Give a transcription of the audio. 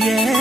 yeah.